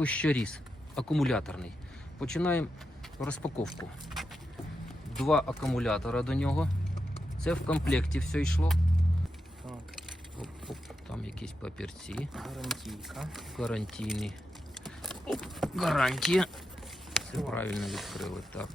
Кущоріз акумуляторний. Починаємо розпаковку. Два акумулятора до нього. Це в комплекті все йшло. Так, Оп, оп, там якісь папірці. гарантійка. Гарантійні. Оп, гарантія. Це правильно відкрили. Так.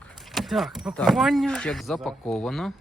Так, пакування. Чек запаковано.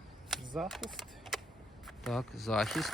Захист. Так, захист.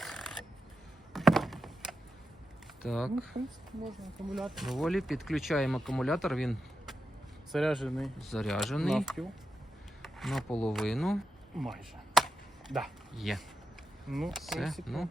Так. Ну, в принципі, можна акумулятор. Доволі підключаємо акумулятор, він Заряджений заряджений навпіл. наполовину. Майже. Да. Є. Ну, в Все, принципі, ну,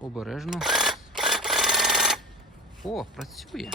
обережно. О, працює.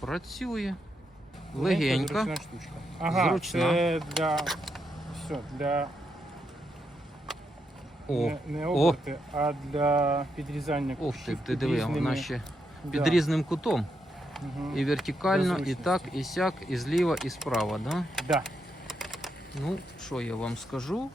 Працює. Легенька. зручна штучка. Ага, Зручна. це для. Все, для О, не, не оберти, а для підрізання ох ти, ти диви, під вона різними- ще Да. різним кутом. Мгм. І вертикально, і так, і сяк, і зліва, і справа, да? Да. Ну, що я вам скажу?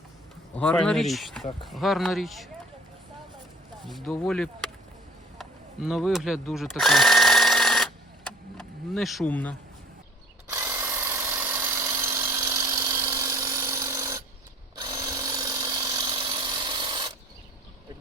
Гарна Файна річ. Так. Гарна річ. Доволі на вигляд дуже така не шумна.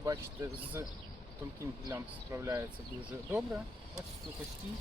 Бачите, з тонким пілям справляється дуже добре. Ось сухостій.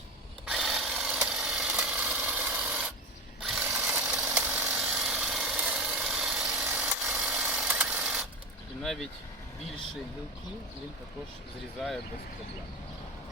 І навіть більше гілків він також зрізає без проблем.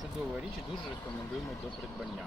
Чудова річ, дуже рекомендуємо до придбання.